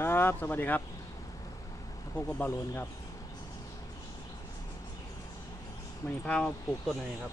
ครับสวัสดีครับพบกับบอลลูนครับมันมีผ้ามาปลูกต้นอะไรครับ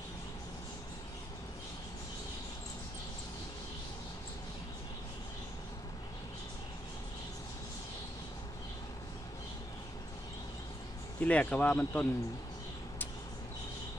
ที่แรกก็ว่ามันต้น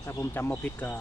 ถ้าผมจำไม่ผิดก็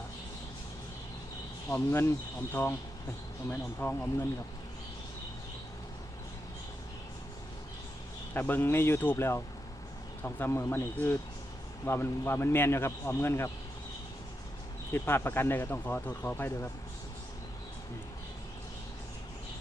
ออมเงินออมทองเอ้ยประมาณออมทองออมเงินครับ แต่เบิ่งใน YouTube แล้วสองสามมือมันนี่คือว่ามันว่ามันแมนอยู่ครับออมเงินครับผิดพลาดประกันใดก็ต้องขอโทษขออภัยด้วยครับ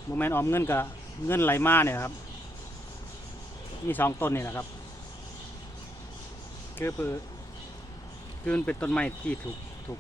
โมแมนออมเงินกับเงินไหลมาเนี่ยครับนี่สองต้นนี่แหละครับคือเปิดคือเป็นต้นไม้ที่ถูกถูก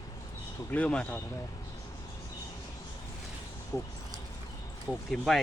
ถูกเลื่อมาถอดไปปลูกปลูกถิ่มไว้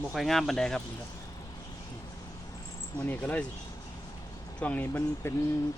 บ่ค่อยงามปานใดครับนี่ครับ วันนี้ก็เลยช่วงนี้มันเป็น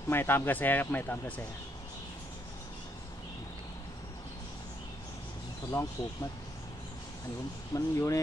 ไม่ตามกระแสครับไม่ตามกระแสทดลองปลูกมันอันนี้ผมมันอยู่ใน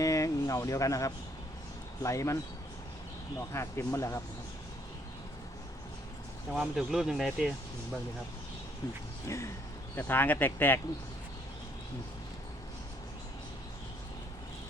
เงาเดียวกันนะครับ ไหลมันดอกหักเต็มหมันแล้วครับจังหวะมันถูกรูปยังไงเต้เบิ่งเลยครับกระถางก็แตกๆ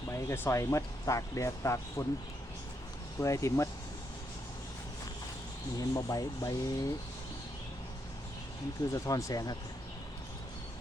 ใบก็สอยหมดตากแดดตากฝนเปื่อยถิ่มหมด นี่เห็นบ่ใบใบมันคือสะท้อนแสงครับ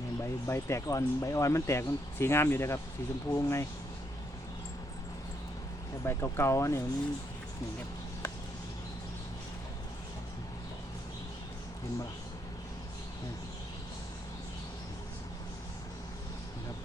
นี่ใบใบแตกอ่อนใบอ่อนมันแตกมันสีงามอยู่เลยครับ สีชมพูไงแต่ใบเก่าๆอันนี่มันนี่ครับเห็นบ่ล่ะนี่นะครับ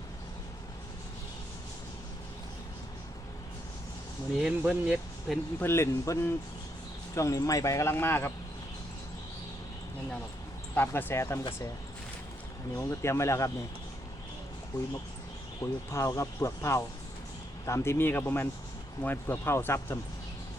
วันนี้เห็นเพิ่นเย็ดเพิ่นเพิ่นเล่นเพิ่น ช่วงนี้ไม่ใบกำลังมากครับนั่นอย่างหรอกตามกระแสตามกระแส อันนี้ผมก็เตรียมไว้แล้วครับนี่คุยมะคุยมะพร้ากับเปลือกเผาตามที่มีครับประมาณมวยเปลือกเผาซับซ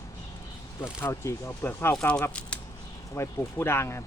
ำเปลือกเผาจีกเอาเปลือกเผาเก่าครับเอาไว้ปลูกผู้ด่างครับ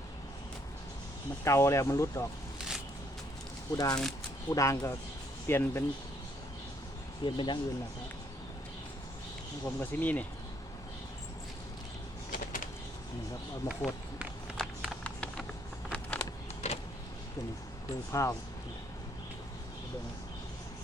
มันเก่าแล้วมันรุดออก ผู้ด่างผู้ด่างก็เปลี่ยนเป็นเปลี่ยนเป็นอย่างอื่นนะครับผมก็ซิมีนี่ นี่ครับเอามาโคตรเป็นคือข้าวเบิ้ง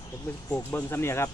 ผมไปปลูกเบิ้งซ้ำเนี่ยครับ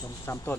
สองสามต้น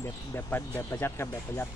แบบแบบประแบบประหยัดครับแบบประหยัด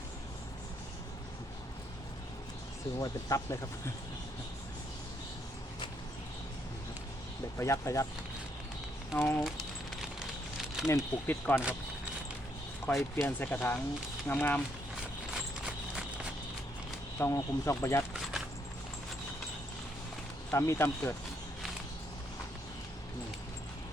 ซื้อไว้เป็นตับเลยครับ แบบประหยัดประหยัด เอาเน้นปลูกติดก่อนครับ คอยเปลี่ยนใส่กระถางงามๆต้องคุมช่องประหยัดตามมีตามเกิด นี่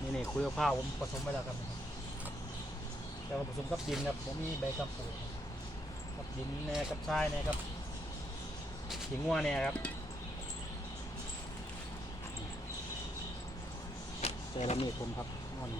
นี่นี่คุยกับข้าวผมผสมไว้แล้วครับแล้วก็ผสมกับดินครับผมมีใบกำปูกับดินแน่กับทรายแน่ครับหิงงัวแน่ครับเจอแล้วมีผมครับนอน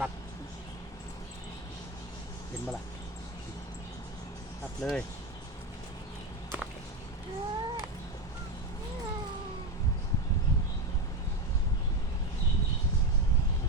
ตัดเห็นปะล่ะตัดเลย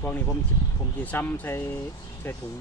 พวกนี้ผมผมจะซ้ำใส่ใส่ถุง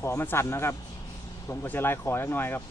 ขอมันสั่นนะครับ ผมก็จะไล่ขอยักหน่อยครับ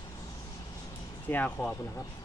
ที่อาขอปุ่นนะครับ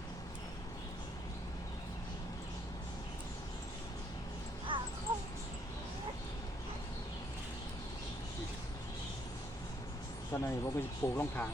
ตอนนั้ผมก็จะปลูกล่องทาง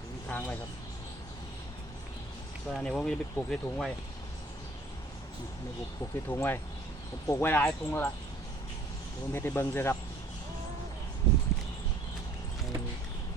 ปลูกทางไว้ครับตอนนี้ผมก็จะไปปลูกในถุงไว้นี่ปลูกปลูกในถุงไว้ ผมปลูกไว้หลายถุงแล้วล่ะผมเฮ็ดให้เบิ่งเลยครับให้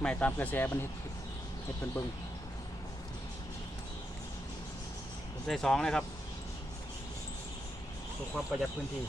ไม่ตามกระแสมันเฮ็ดเฮ็ดเป็นเบิ่งผมใส่สองเลยครับเพื่อความประหยัดพื้นที่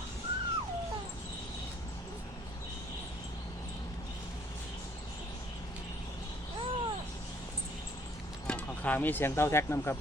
างมีเสียงเท้าแท็กน้ำครับ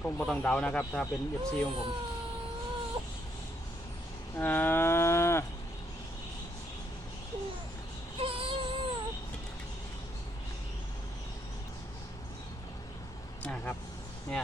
คงบ่ต้องเดานะครับ ถ้าเป็น FC ของผมอ่านะครับ เนี่ย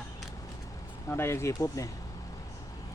เราได้ยังสี่ปุ๊บเนี่ย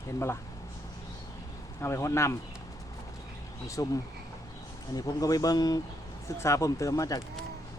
เห็นบล่ะเอาไปหดน้ำไปซุ่มอันนี้ผมก็ไปเบิ้งศึกษาผมเติมมาจาก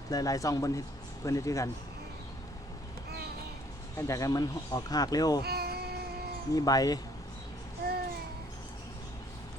หลายๆซองบนที่ เฮ็ดเพิ่นเฮ็ดด้วยกันกันจากกันมันออกหากเร็ว มีใบ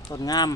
ต้นงาม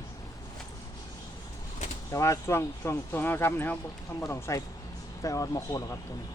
แต่ว่าช่วงช่วงช่วงเราทำเนี่ยเขาเขาบ่ต้องใส่ใส่ออดมาโคดหรอกครับตัวนี้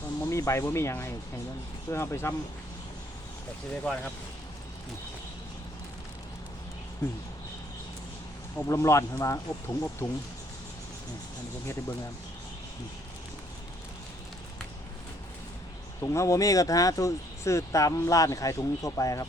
มันบ่มีใบบ่มีหยังให้ให้มันเพื่อเอาไปซ้ำแบบที่ไว้ก่อนครับอืมอืมอบลมร้อนเห็นมาอบถุงอบถุงนี่อันนี้ผมเฮ็ดให้เบิ่งนะครับอืม ถุงเขาบ่มีก็หาซื้อตามร้านขายถุงทั่วไปครับ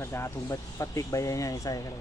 สัญญาถุงใบพลาสติกใบใหญ่ๆใส่ก็ได้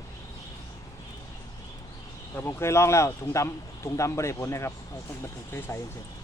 แต่ผมเคยลองแล้วถุงดำถุงดำไม่ได้ผลนะครับเอาต้องเป็นถุงใสๆเฉยๆ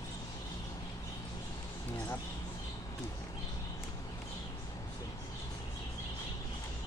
เนี่ยครับอืม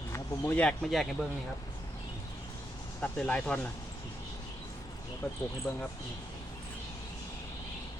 นี่ครับผมมาแยกมาแยกให้เบิ้งนี่ครับ ตัดได้หลายท่อนล่ะแล้วไปปลูกให้เบิ้งครับ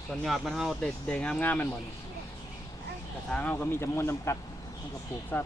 ส่วนยอดมันเฮาเด็ดเด็ดงามๆมันหมดนี่ กระถางเฮาก็มีจำนวนจำกัดมันก็ปลูกซัด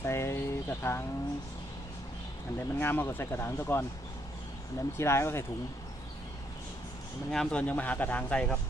ใส่กระถางอันใดมันงามเฮากก็ใส่กระถางซะกอนอันไหนั้นขี้ลายก็ใส่ถุง มันงามส่วนยังมาหากระถางใส่ครับ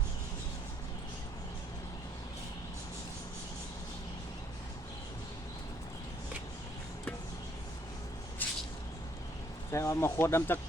ใส่ออนมาโคดน้ำจัก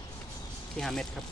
ที่หาเม็ดครับ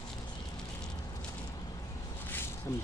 อืม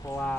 เพราะว่า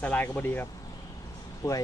ส่ลายก็บดีครับเปื่อย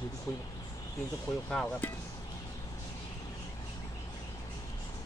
ยืนคุยยืนจะคุยกับข้าวครับ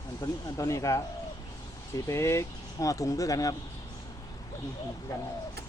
อันตัวนี้อันตัวนี้ก็สีไปห่อถุงด้วยกันครับด้วยกันครับ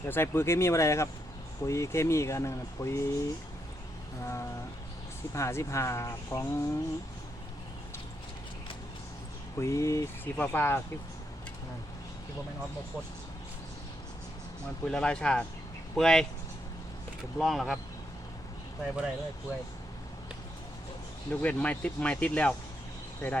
เดี๋ยวใส่ปุ๋ยเคมีมาได้ครับ ปุ๋ยเคมีอีกันหนึ่งนะปุ๋ยสิบห้าสิบห้าของ ปุ๋ยสีฟ้าฟ้าๆที่นั่นที่ว่าแมนออสโมโคตมันปุ๋ยละลายชาติเปื่อยผมลองแล้วครับใส่บ่ได้เลยเปื่อยยกเว้นไม้ติดไม้ติดแล้วใส่ได้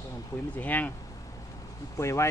ส่วนปุ๋ยมันจะแห้งมัน เปื่อยไว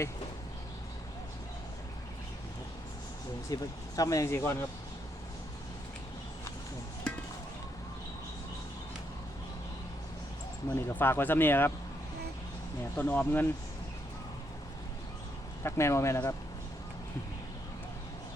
เดี๋ยวสิไปทำมาอย่างสีก่อนครับมื่อนี้ก็ฝากไว้สำเนี่ยครับเนี่ยต้นออมเงินทักแมนโมแมนนะครับ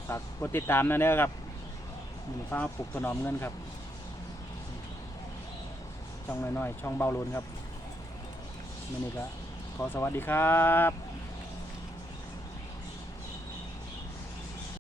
ฝากกดติดตามนะเด้อครับมือนี้ฟ้ามาปลูกต้นออมเงินครับ ช่องน้อยๆช่องเบาลุนครับมื่อนี้ก็ ขอสวัสดีครับ